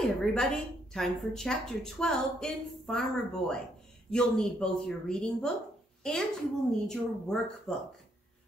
Hi everybody, time for chapter 12 in Farmer Boy. You'll need both your reading book and you will need your workbook.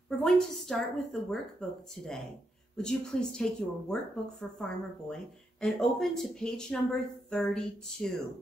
We're going to start with the workbook today. Would you please take your workbook for Farmer Boy and open to page number 32.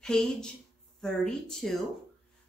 Page 32.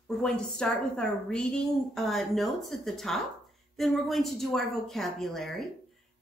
We're going to start with our reading uh, notes at the top. Then we're going to do our vocabulary.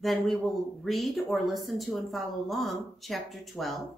Then we will read or listen to and follow along chapter 12.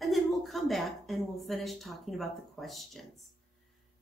And then we'll come back and we'll finish talking about the questions.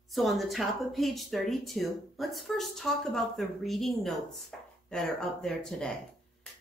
So on the top of page 32, let's first talk about the reading notes that are up there today.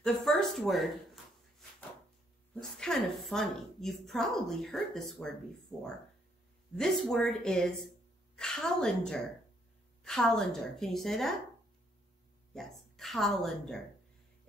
The first word looks kind of funny. You've probably heard this word before. This word is colander. Colander. Can you say that? Yes, colander.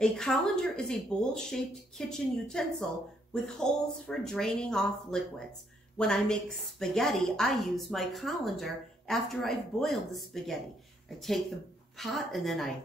A colander is a bowl-shaped kitchen utensil with holes for draining off liquids. When I make spaghetti, I use my colander after I've boiled the spaghetti. I take the pot and then I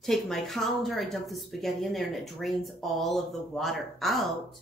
take my colander, I dump the spaghetti in there and it drains all of the water out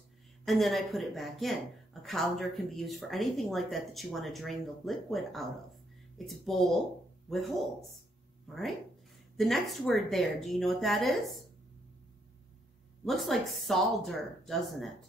and then I put it back in. A colander can be used for anything like that that you want to drain the liquid out of. It's bowl with holes, all right? The next word there, do you know what that is? Looks like solder, doesn't it?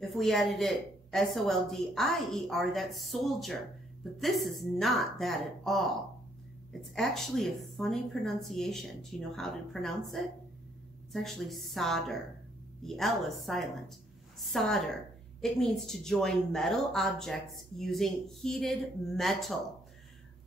If we added it S-O-L-D-I-E-R, that's soldier. But this is not that at all. It's actually a funny pronunciation. Do you know how to pronounce it? It's actually solder. The L is silent. Solder. It means to join metal objects using heated metal.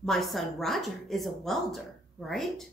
My son Roger is a welder, right?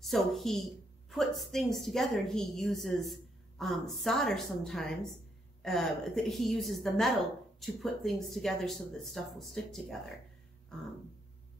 So he puts things together and he uses um, solder sometimes. Uh, he uses the metal to put things together so that stuff will stick together. Um,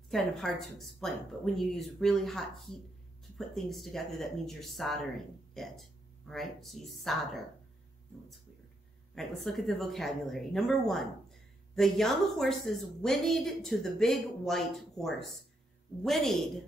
it's kind of hard to explain, but when you use really hot heat to put things together, that means you're soldering it, all right? So you solder. Oh, it's weird. All right, let's look at the vocabulary. Number one, the young horses whinnied to the big white horse. Whinnied.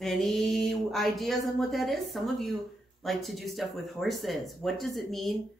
Any ideas on what that is? Some of you like to do stuff with horses. What does it mean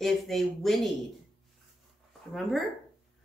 if they whinnied? Remember?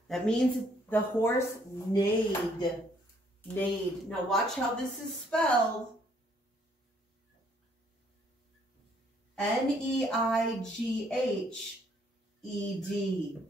That means the horse neighed. Neighed. Now watch how this is spelled. N-E-I-G-H-E-D.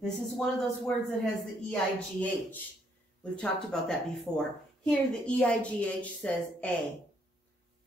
This is one of those words that has the E-I-G-H. We've talked about that before. Here, the E-I-G-H says A.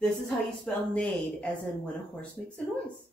This is how you spell neighed, as in when a horse makes a noise.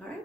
All right?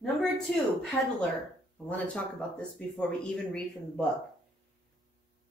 Number two, peddler. I want to talk about this before we even read from the book.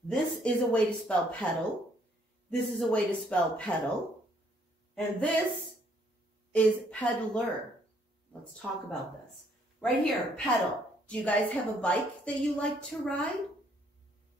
This is a way to spell pedal. This is a way to spell pedal. And this is peddler. Let's talk about this. Right here, pedal. Do you guys have a bike that you like to ride?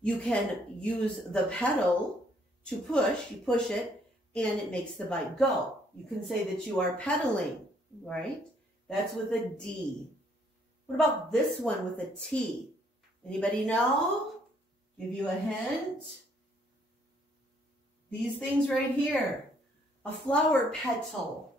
You can use the pedal to push. You push it and it makes the bike go. You can say that you are pedaling, right? That's with a D. What about this one with a T? Anybody know? Give you a hint. These things right here. A flower petal.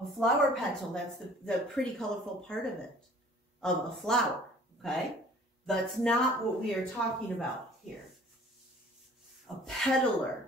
A flower petal, that's the, the pretty colorful part of it, of a flower, okay? That's not what we are talking about here. A peddler.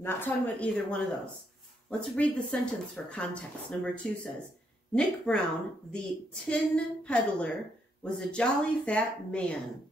Not talking about either one of those. Let's read the sentence for context. Number two says, Nick Brown, the tin peddler, was a jolly fat man.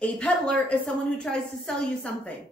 A peddler is someone who tries to sell you something.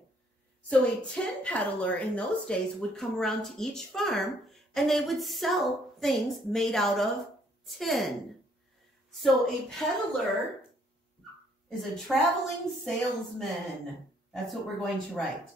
So a tin peddler in those days would come around to each farm and they would sell things made out of tin. So a peddler is a traveling salesman. That's what we're going to write.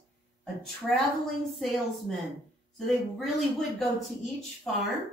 A traveling salesman. So they really would go to each farm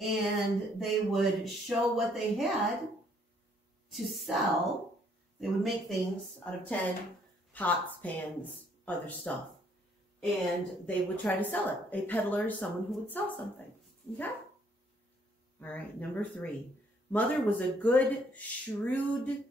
and they would show what they had to sell. They would make things out of tin, pots, pans, other stuff. And they would try to sell it. A peddler is someone who would sell something. Okay? All right, number three. Mother was a good, shrewd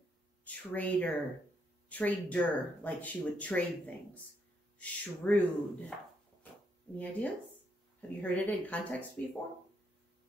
trader. Trader, like she would trade things. Shrewd. Any ideas? Have you heard it in context before?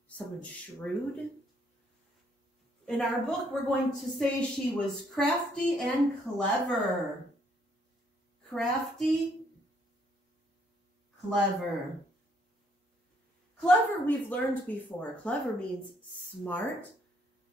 Someone shrewd? In our book, we're going to say she was crafty and clever. Crafty, clever. Clever we've learned before. Clever means smart,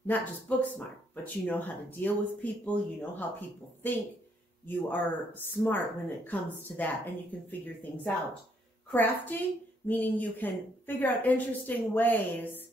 not just book smart, but you know how to deal with people, you know how people think, you are smart when it comes to that, and you can figure things out. Crafty, meaning you can figure out interesting ways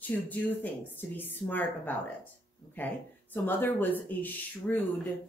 to do things, to be smart about it. Okay, so mother was a shrewd,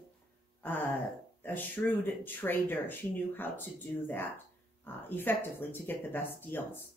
uh, a shrewd trader. She knew how to do that uh, effectively to get the best deals.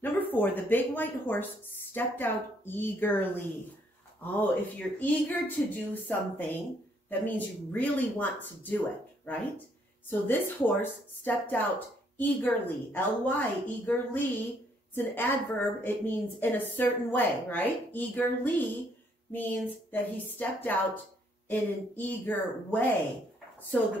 Number four, the big white horse stepped out eagerly. Oh, if you're eager to do something, that means you really want to do it, right? So this horse stepped out eagerly, L-Y, eagerly. It's an adverb. It means in a certain way, right? Eagerly means that he stepped out in an eager way. So the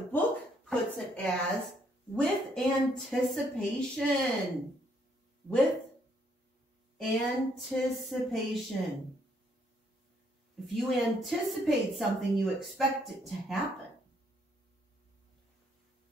book puts it as with anticipation. With anticipation. If you anticipate something, you expect it to happen.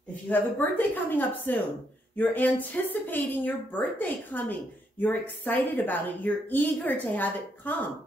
If you have a birthday coming up soon, you're anticipating your birthday coming. You're excited about it. You're eager to have it come.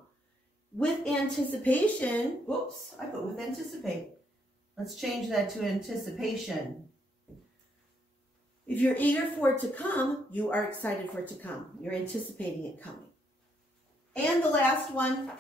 With anticipation, whoops, I put with anticipate. Let's change that to anticipation. If you're eager for it to come, you are excited for it to come. You're anticipating it coming. And the last one,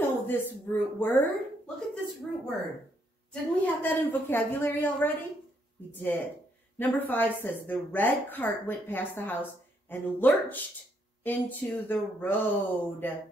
know this root word. Look at this root word. Didn't we have that in vocabulary already? We did. Number five says, the red cart went past the house and lurched into the road.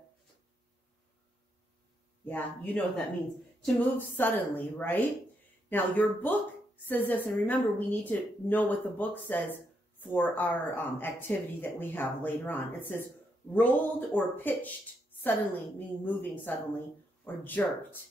Yeah, you know what that means. To move suddenly, right? Now, your book says this, and remember, we need to know what the book says for our um, activity that we have later on. It says, rolled or pitched suddenly, meaning moving suddenly, or jerked.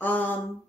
Um,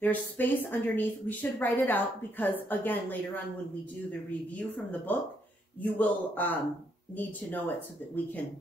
there's space underneath. We should write it out because, again, later on when we do the review from the book, you will um, need to know it so that we can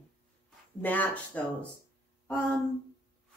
match those. Um,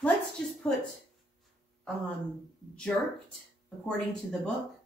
let's just put um, jerked according to the book.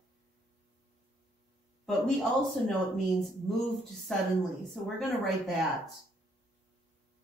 But we also know it means moved suddenly. So we're going to write that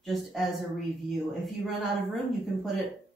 just as a review. If you run out of room, you can put it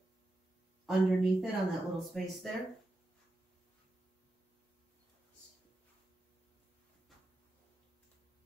underneath it on that little space there.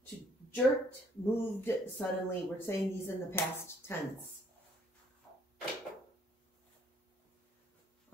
To jerked, moved suddenly. We're saying these in the past tense.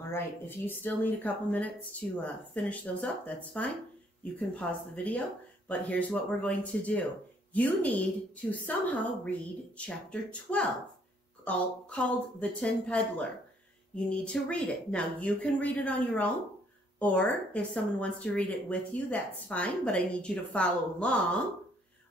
All right, if you still need a couple minutes to uh, finish those up, that's fine. You can pause the video, but here's what we're going to do. You need to somehow read chapter 12, called The Tin Peddler. You need to read it. Now, you can read it on your own, or if someone wants to read it with you, that's fine, but I need you to follow along.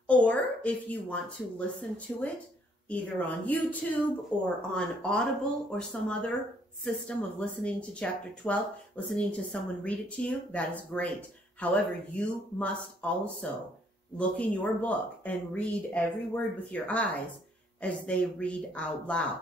Or if you want to listen to it, either on YouTube or on Audible or some other system of listening to chapter 12, listening to someone read it to you, that is great. However, you must also look in your book and read every word with your eyes as they read out loud.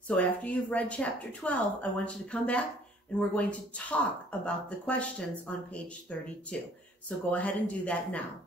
So after you've read chapter 12, I want you to come back and we're going to talk about the questions on page 32. So go ahead and do that now.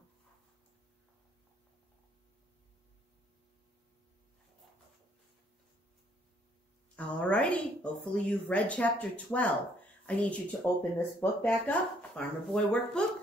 Alrighty, hopefully you've read chapter 12. I need you to open this book back up, Farmer Boy Workbook,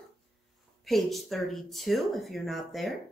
page 32 if you're not there.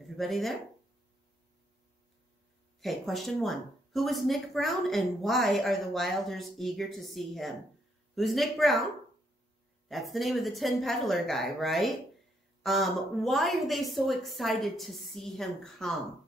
Everybody there? Okay, question one. Who is Nick Brown and why are the Wilders eager to see him? Who's Nick Brown? That's the name of the Tin Peddler guy, right? Um, why are they so excited to see him come?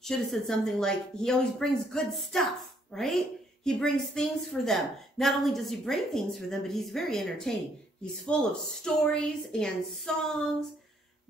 Should have said something like, he always brings good stuff, right? He brings things for them. Not only does he bring things for them, but he's very entertaining. He's full of stories and songs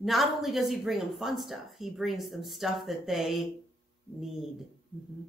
not only does he bring them fun stuff, he brings them stuff that they need. Mm-hmm.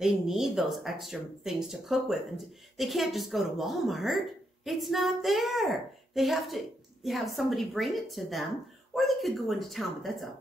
They need those extra things to cook with. And they can't just go to Walmart. It's not there. They have to have somebody bring it to them. Or they could go into town, but that's a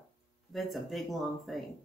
That's a big, long thing.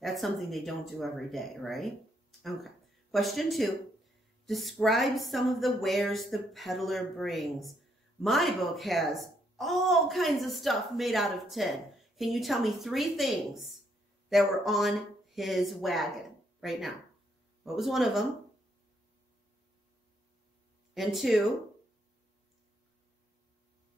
That's something they don't do every day, right? Okay. Question two. Describe some of the wares the peddler brings. My book has all kinds of stuff made out of tin. Can you tell me three things that were on his wagon right now? What was one of them? And two.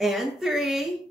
And three.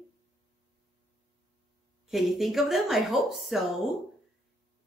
Can you think of them? I hope so.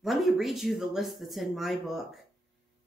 Let me read you the list that's in my book.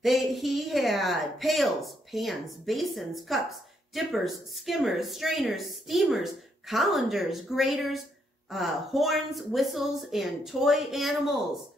They, he had pails, pans, basins, cups, dippers, skimmers, strainers, steamers, colanders, graters, uh, horns, whistles, and toy animals.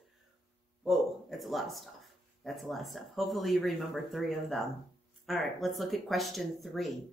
Whoa, that's a lot of stuff. That's a lot of stuff. Hopefully you remember three of them. All right, let's look at question three.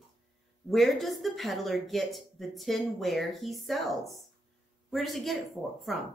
Where does the peddler get the tinware he sells? Where does he get it for, from?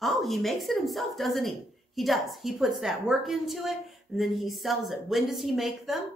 Oh, he makes it himself, doesn't he? He does. He puts that work into it and then he sells it. When does he make them?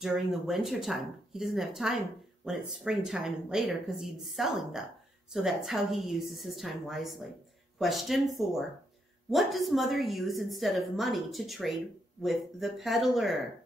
During the winter time. He doesn't have time when it's springtime and later because he's selling them. So that's how he uses his time wisely. Question four. What does mother use instead of money to trade with the peddler?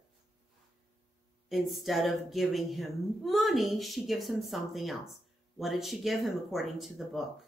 Instead of giving him money, she gives him something else. What did she give him according to the book?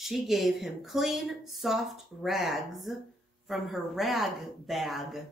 She gave him clean, soft rags from her rag bag.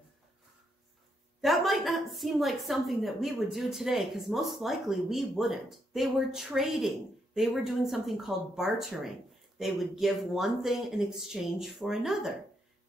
That might not seem like something that we would do today because most likely we wouldn't. They were trading. They were doing something called bartering. They would give one thing in exchange for another.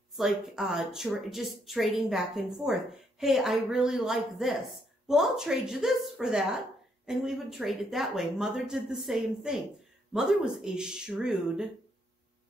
It's like uh, tra just trading back and forth. Hey, I really like this. Well, I'll trade you this for that and we would trade it that way. Mother did the same thing. Mother was a shrewd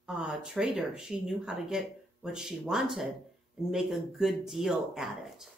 uh, trader. She knew how to get what she wanted and make a good deal at it.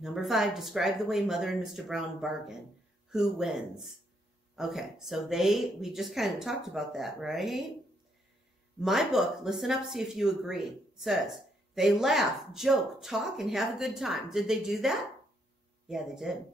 Number five, describe the way Mother and Mr. Brown bargain. Who wins? Okay, so they, we just kind of talked about that, right? My book, listen up, see if you agree, says, they laugh, joke, talk, and have a good time. Did they do that? Yeah, they did.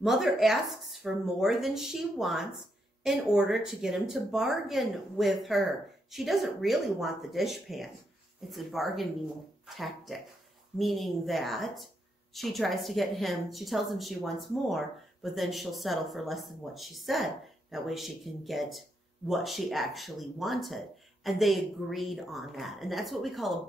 Mother asks for more than she wants in order to get him to bargain with her. She doesn't really want the dishpan. It's a bargaining tactic, meaning that she tries to get him, she tells him she wants more, but then she'll settle for less than what she said. That way she can get what she actually wanted. And they agreed on that. And that's what we call a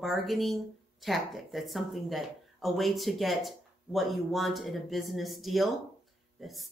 bargaining tactic. That's something that, a way to get what you want in a business deal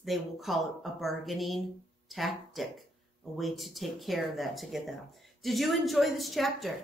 they will call it a bargaining tactic, a way to take care of that, to get that. Did you enjoy this chapter?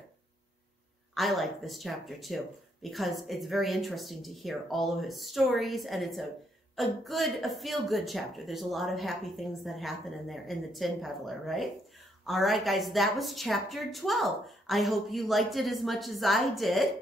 I like this chapter too, because it's very interesting to hear all of his stories, and it's a, a good, a feel-good chapter. There's a lot of happy things that happen in there, in the Tin Peddler, right? All right, guys, that was chapter 12. I hope you liked it as much as I did.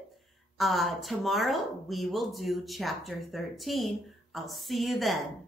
Uh, tomorrow, we will do chapter 13. I'll see you then.